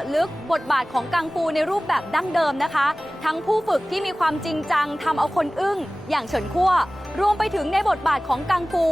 ะลึกบทบาทของกังฟูในรูปแบบดั้งเดิมนะคะ ทั้งผู้ฝึกที่มีความจริงจังทำเอาคนอึ้ง อย่างเฉินคั่วรวมไปถึงในบทบาทของกังฟู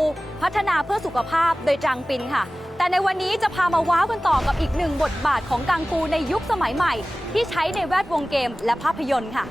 พัฒนาเพื่อสุขภาพโดยจางปินค่ะ แต่ในวันนี้จะพามาว้าวกันต่อกับอีกหนึ่งบทบาทของกังฟูในยุคสมัยใหม่ ที่ใช้ในแวดวงเกมและภาพยนตร์ค่ะ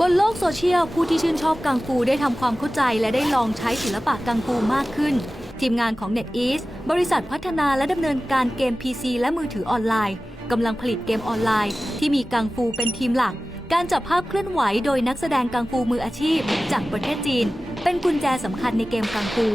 บนโลกโซเชียล ผู้ที่ชื่นชอบกังฟูได้ทำความเข้าใจและได้ลองใช้ศิลปะกังฟูมากขึ้น ทีมงานของ NetEase บริษัทพัฒนาและดำเนินการเกม PC และมือถือออนไลน์กำลังผลิตเกมออนไลน์ ที่มีกังฟูเป็นทีมหลัก การจับภาพเคลื่อนไหวโดยนักแสดงกังฟูมืออาชีพ จากประเทศจีน เป็นกุญแจสำคัญในเกมกังฟู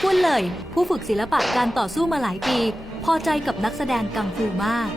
พูดเลย ผู้ฝึกศิลปะการต่อสู้มาหลายปี พอใจกับนักแสดงกังฟูมาก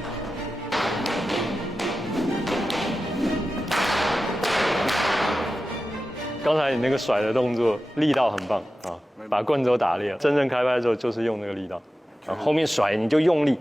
刚才你那个甩的动作力道很棒啊，把棍子都打裂了。真正开拍的时候就是用那个力道，啊，后面甩你就用力，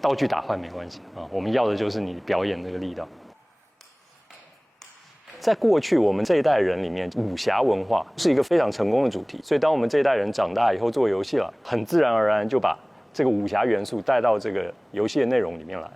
道具打坏没关系啊，我们要的就是你表演那个力道。在过去我们这一代人里面，武侠文化是一个非常成功的主题，所以当我们这一代人长大以后做游戏了，很自然而然就把这个武侠元素带到这个游戏的内容里面来。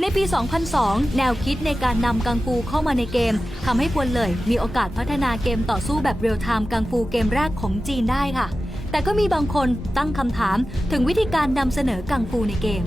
ในปี 2002 แนวคิดในการนำกังฟูเข้ามาในเกมทำให้พวนเลยมีโอกาสพัฒนาเกมต่อสู้แบบเรียลไทม์กังฟูเกมแรกของจีนได้ค่ะ แต่ก็มีบางคนตั้งคำถามถึงวิธีการนำเสนอกังฟูในเกม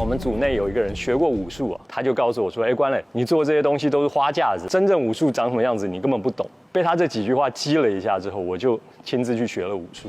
我们组内有一个人学过武术啊，他就告诉我说：“哎，关磊，你做这些东西都是花架子，真正武术长什么样子你根本不懂。”被他这几句话激了一下之后，我就亲自去学了武术。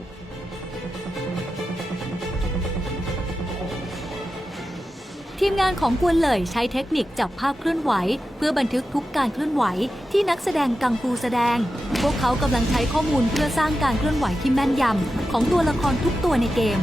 ทีมงานของกวนเลยใช้เทคนิคจับภาพเคลื่อนไหว เพื่อบันทึกทุกการเคลื่อนไหวที่นักแสดงกังฟูแสดง พวกเขากำลังใช้ข้อมูลเพื่อสร้างการเคลื่อนไหวที่แม่นยำของตัวละครทุกตัวในเกม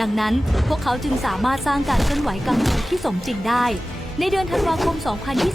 ดังนั้นพวกเขาจึงสามารถสร้างการเคลื่อนไหวกังฟูที่สมจริงได้ ในเดือนธันวาคม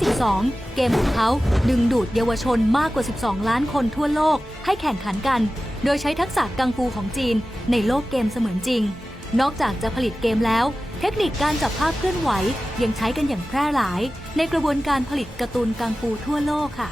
2022 เกมของเขาดึงดูดเยาวชนมากกว่า 12 ล้านคนทั่วโลกให้แข่งขันกัน โดยใช้ทักษะกังฟูของจีนในโลกเกมเสมือนจริง นอกจากจะผลิตเกมแล้ว เทคนิคการจับภาพเคลื่อนไหว ยังใช้กันอย่างแพร่หลาย ในกระบวนการผลิตการ์ตูนกังฟูทั่วโลกค่ะ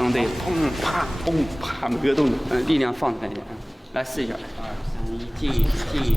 嗯，对，砰啪砰啪，每个动作，嗯，力量放在那里，嗯，来试一下，二三一，进进，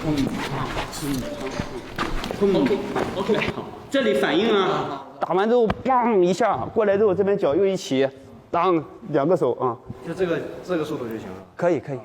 砰啪砰 砰，OK OK，好，这里反应啊，打完之后，梆一下过来之后，这边脚又一起，当两个手啊，就这个这个速度就行了。可以可以。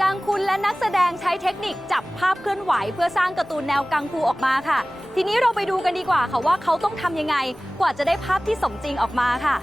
จางคุณและนักแสดงใช้เทคนิคจับภาพเคลื่อนไหว เพื่อสร้างการ์ตูนแนวกังฟูออกมาค่ะ ทีนี้เราไปดูกันดีกว่าค่ะว่าเขาต้องทำยังไง กว่าจะได้ภาพที่สมจริงออกมาค่ะ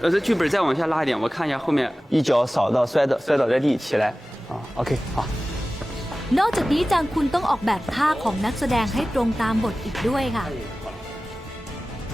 呃，这剧本再往下拉一点，我看一下后面，一脚扫到摔倒，摔倒在地，起来，啊，OK，好。 นอกจากนี้จางคุณต้องออกแบบท่าของนักแสดงให้ตรงตามบทอีกด้วยค่ะ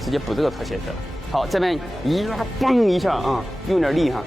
直接补这个特写去了。好，这边一拉，嘣一下啊，用点力哈，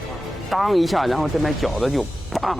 当一下，然后这边脚的就棒。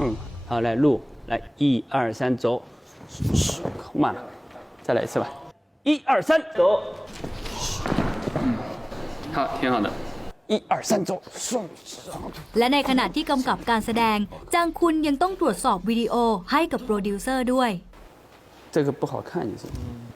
好，来录，来一二三走，慢了，再来一次吧，一二三走。嗯，好，挺好的。 一二三走，顺。 และในขณะที่กำกับการแสดง จางคุณยังต้องตรวจสอบวิดีโอให้กับโปรดิวเซอร์ด้วย 这个不好看就是，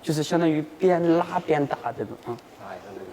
就是相当于边拉边打这种啊。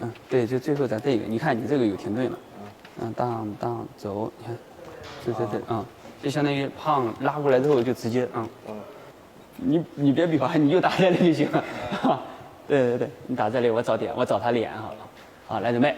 嗯，对，就最后咱这个，你看你这个有停顿了，嗯，当当走，你看，对对对，啊、就相当于胖拉过来之后就直接啊，你你别比划，你就打这里就行了，哈，对对对，你打这里，我找点，我找他脸好了，好，来准备，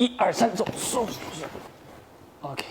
一二三走，嗖，OK。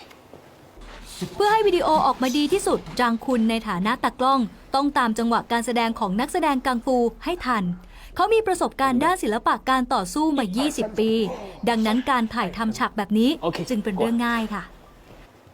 เพื่อให้วิดีโอออกมาดีที่สุด จางคุณในฐานะตากล้อง ต้องตามจังหวะการแสดงของนักแสดงกังฟูให้ทัน เขามีประสบการณ์ด้านศิลปะการต่อสู้มา 20 ปี ดังนั้นการถ่ายทำฉากแบบนี้ โอเค จึงเป็นเรื่องง่ายค่ะ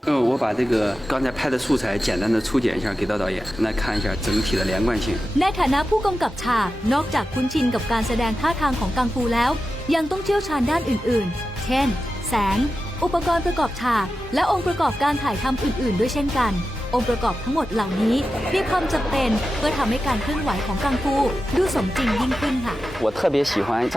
嗯，我把这个刚才拍的素材简单的粗剪一下给到导演，那看一下整体的连贯性。 ในฐานะผู้กำกับฉาก นอกจากคุ้นชินกับการแสดงท่าทางของกังฟูแล้ว ยังต้องเชี่ยวชาญด้านอื่น ๆ เช่น แสง อุปกรณ์ประกอบฉาก และองค์ประกอบการถ่ายทำอื่น ๆ ด้วยเช่นกัน องค์ประกอบทั้งหมดเหล่านี้มีความจำเป็นเพื่อทำให้การเคลื่อนไหวของกังฟูดูสมจริงยิ่งขึ้นค่ะ 我特别喜欢上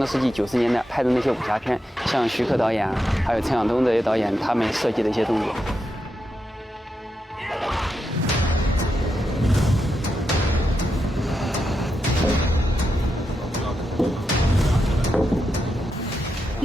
个世纪九十年代拍的那些武侠片，像徐克导演啊，还有陈晓东这些导演他们设计的一些动作。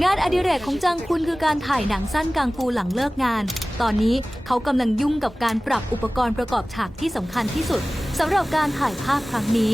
าน อดิเรกของจังคุณคือการถ่ายหนังสั้นกังฟูหลังเลิกงาน ตอนนี้เขากำลังยุ่งกับการปรับอุปกรณ์ประกอบฉากที่สำคัญที่สุดสำหรับการถ่ายภาพครั้งนี้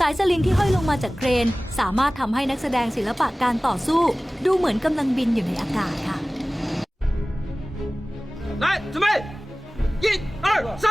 สายสลิงที่ห้อยลงมาจากเครน สามารถทำให้นักแสดงศิลปะการต่อสู้ ดูเหมือนกำลังบินอยู่ในอากาศค่ะ 来，准备，一二三，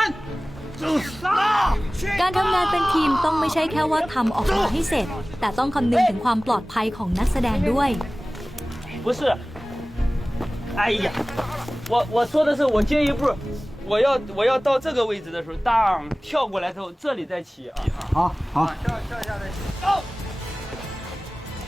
การทำงานเป็นทีมต้องไม่ใช่แค่ว่าทำออกมาให้เสร็จ แต่ต้องคำนึงถึงความปลอดภัยของนักแสดงด้วย 不是，哎呀，我我说的是我接一步，我要我要到这个位置的时候，当跳过来之后，这里再起啊，好好，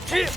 起，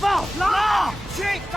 放，拉，起，走。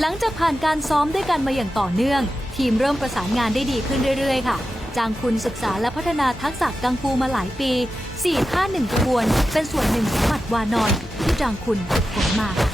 หลังจากผ่านการซ้อมด้วยกันมาอย่างต่อเนื่อง ทีมเริ่มประสานงานได้ดีขึ้นเรื่อยๆ ค่ะ จางคุณศึกษาและพัฒนาทักษะกังฟูมาหลายปี 4 ท่าหนึ่งกระบวน เป็นส่วนหนึ่งของหมัดวานอน ที่จางคุณฝึกฝนมาค่ะ เ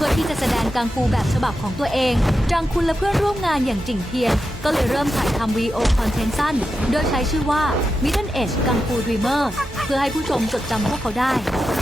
พื่อที่จะแสดงกังฟูแบบฉบับของตัวเอง จางคุณและเพื่อนร่วมงานอย่างจิงเทียน ก็เลยเริ่มถ่ายทำวีโอคอนเทนต์สั้น โดยใช้ชื่อว่า Middle Age กังฟู Dreamer เพื่อให้ผู้ชมจดจำพวกเขาได้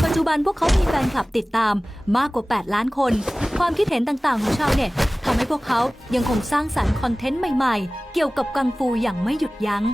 ปัจจุบันพวกเขามีแฟนคลับติดตามมากกว่า 8 ล้านคน ความคิดเห็นต่างๆของชาวเน็ตทำให้พวกเขายังคงสร้างสรรค์คอนเทนต์ใหม่ๆ เกี่ยวกับกังฟูอย่างไม่หยุดยั้ง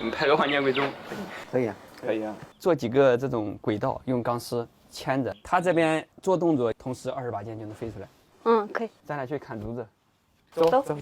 我们拍个万年归宗，可以啊，可以啊。做几个这种轨道，用钢丝 牵着，他这边做动作，同时二十把剑就能飞出来。嗯，可以。咱俩去砍竹子。走走走。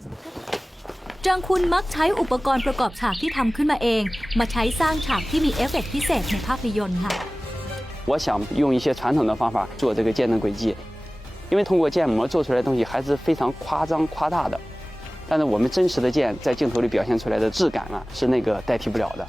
จางคุณมักใช้อุปกรณ์ประกอบฉากที่ทำขึ้นมาเอง มาใช้สร้างฉากที่มีเอฟเฟกต์พิเศษในภาพยนตร์ค่ะ 我想用一些传统的方法做这个剑的轨迹，因为通过建模做出来的东西还是非常夸张夸大的，但是我们真实的剑在镜头里表现出来的质感啊，是那个代替不了的。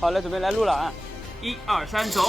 好，来准备来录了啊！一二三，走。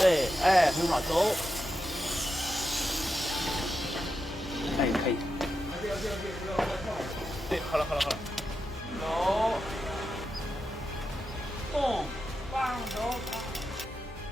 对，哎，很好，走。哎，可以。对，好了，好了，好了。走。动，放走。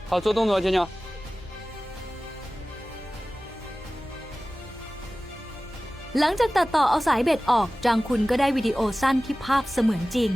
好，做动作，静静。 หลังจากตัดต่อเอาสายเบ็ดออก จางคุณก็ได้วิดีโอสั้นที่ภาพเสมือนจริง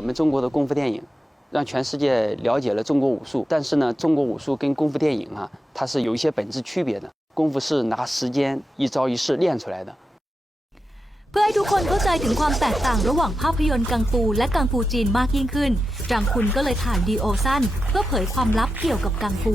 我们中国的功夫电影，让全世界了解了中国武术。但是呢，中国武术跟功夫电影啊，它是有一些本质区别的。功夫是拿时间一招一式练出来的。 เพื่อให้ทุกคนเข้าใจถึงความแตกต่างระหว่างภาพยนตร์กังฟูและกังฟูจีนมากยิ่งขึ้น จางคุณก็เลยถ่ายวิดีโอสั้น เพื่อเผยความลับเกี่ยวกับกังฟู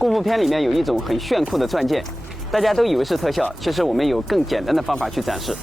功夫片里面有一种很炫酷的转剑，大家都以为是特效，其实我们有更简单的方法去展示，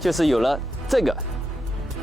就是有了这个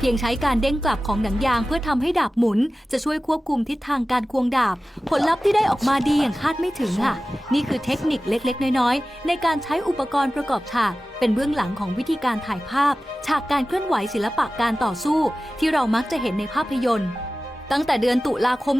เพียงใช้การเด้งกลับของหนังยางเพื่อทำให้ดาบหมุน จะช่วยควบคุมทิศทางการควงดาบ ผลลัพธ์ที่ได้ออกมาดีอย่างคาดไม่ถึงค่ะ นี่คือเทคนิคเล็กๆ น้อยๆ ในการใช้อุปกรณ์ประกอบฉาก เป็นเบื้องหลังของวิธีการถ่ายภาพ ฉากการเคลื่อนไหวศิลปะการต่อสู้ ที่เรามักจะเห็นในภาพยนตร์ ตั้งแต่เดือนตุลาคม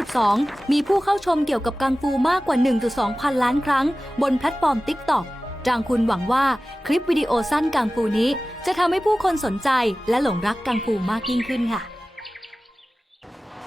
2022 มีผู้เข้าชมเกี่ยวกับกังฟูมากกว่า 1.2 พันล้านครั้ง บนแพลตฟอร์ม TikTok จางคุณหวังว่าคลิปวิดีโอสั้นกังฟูนี้ จะทำให้ผู้คนสนใจและหลงรักกังฟูมากยิ่งขึ้นค่ะ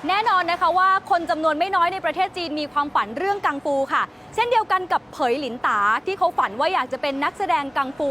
แน่นอนนะคะว่าคนจำนวนไม่น้อยในประเทศจีนมีความฝันเรื่องกังฟูค่ะ เช่นเดียวกันกับเผยหลินตาที่เขาฝันว่าอยากจะเป็นนักแสดงกังฟู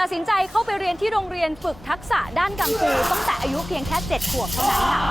ตัดสินใจเข้าไปเรียนที่โรงเรียนฝึกทักษะด้านกังฟูตั้งแต่อายุเพียงแค่ 7 ขวบเท่านั้นค่ะ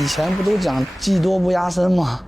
以前不都讲技多不压身嘛，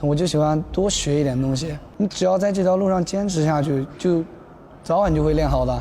我就喜欢多学一点东西。你只要在这条路上坚持下去，就早晚就会练好的。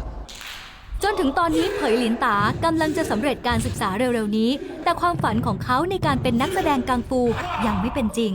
จนถึงตอนนี้เผยหลินตากำลังจะสำเร็จการศึกษาเร็วๆนี้ แต่ความฝันของเขาในการเป็นนักแสดงกังฟูยังไม่เป็นจริง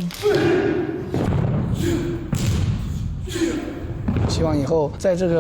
希望以后在这个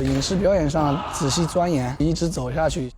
影视表演上仔细钻研，一直走下去。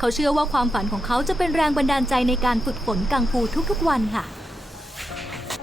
เขาเชื่อว่าความฝันของเขาจะเป็นแรงบันดาลใจในการฝึกฝนกังฟูทุกๆวันค่ะ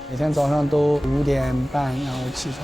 每天早上都五点半，然后起床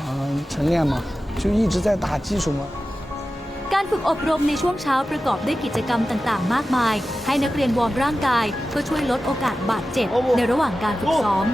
晨练嘛，就一直在打基础嘛。 การฝึกอบรมในช่วงเช้าประกอบด้วยกิจกรรมต่างๆ มากมาย ให้นักเรียนวอร์มร่างกาย เพื่อช่วยลดโอกาสบาดเจ็บในระหว่างการฝึกซ้อม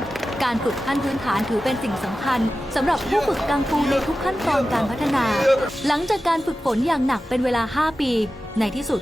การฝึกขั้นพื้นฐานถือเป็นสิ่งสำคัญสำหรับผู้ฝึกกังฟูในทุกขั้นตอนการพัฒนา หลังจากการฝึกฝนอย่างหนักเป็นเวลา 5 ปี ในที่สุด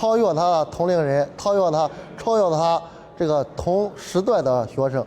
超越他的同龄人，超越他，超越他这个同时代的学生。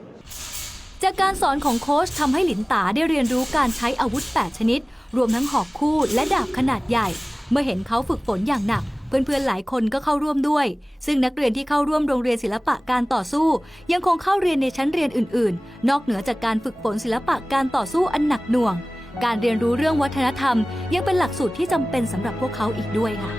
จากการสอนของโค้ชทำให้หลินตาได้เรียนรู้การใช้อาวุธ 8 ชนิด รวมทั้งหอกคู่และดาบขนาดใหญ่ เมื่อเห็นเขาฝึกฝนอย่างหนัก เพื่อนๆหลายคนก็เข้าร่วมด้วย ซึ่งนักเรียนที่เข้าร่วมโรงเรียนศิลปะการต่อสู้ ยังคงเข้าเรียนในชั้นเรียนอื่นๆ นอกเหนือจากการฝึกฝนศิลปะการต่อสู้อันหนักหน่วง การเรียนรู้เรื่องวัฒนธรรม ยังเป็นหลักสูตรที่จำเป็นสำหรับพวกเขาอีกด้วยค่ะ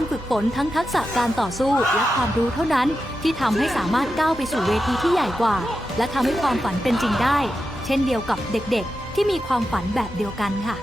การฝึกฝนทั้งทักษะการต่อสู้และความรู้เท่านั้น ที่ทำให้สามารถก้าวไปสู่เวทีที่ใหญ่กว่า และทำให้ความฝันเป็นจริงได้ เช่นเดียวกับเด็กๆ ที่มีความฝันแบบเดียวกันค่ะ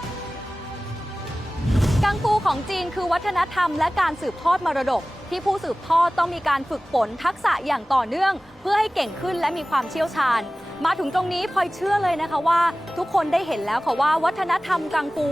กังฟูของจีนคือวัฒนธรรมและการสืบทอดมรดก ที่ผู้สืบทอดต้องมีการฝึกฝนทักษะอย่างต่อเนื่อง เพื่อให้เก่งขึ้นและมีความเชี่ยวชาญ มาถึงตรงนี้พลอยเชื่อเลยนะคะว่า ทุกคนได้เห็นแล้วค่ะว่าวัฒนธรรมกังฟู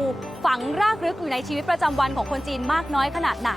ฝังรากลึกอยู่ในชีวิตประจำวันของคนจีนมากน้อยขนาดไหน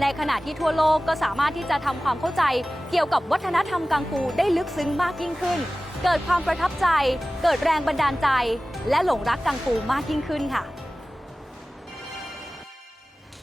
ในขณะที่ทั่วโลกก็สามารถที่จะทำความเข้าใจ เกี่ยวกับวัฒนธรรมกังฟูได้ลึกซึ้งมากยิ่งขึ้น เกิดความประทับใจ เกิดแรงบันดาลใจ และหลงรักกังฟูมากยิ่งขึ้นค่ะ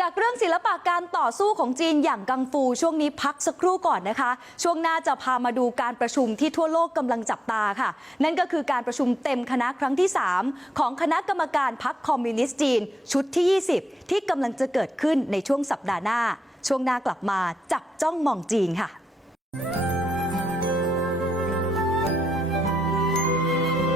จากเรื่องศิลปะการต่อสู้ของจีนอย่างกังฟูช่วงนี้พักสักครู่ก่อนนะคะ ช่วงหน้าจะพามาดูการประชุมที่ทั่วโลกกำลังจับตาค่ะ นั่นก็คือการประชุมเต็มคณะครั้งที่ 3 ของคณะกรรมการพรรคอมมิวนิสต์จีน ชุดที่ 20 ที่กำลังจะเกิดขึ้นในช่วงสัปดาห์หน้า ช่วงหน้ากลับมาจับจ้องมองจีนค่ะ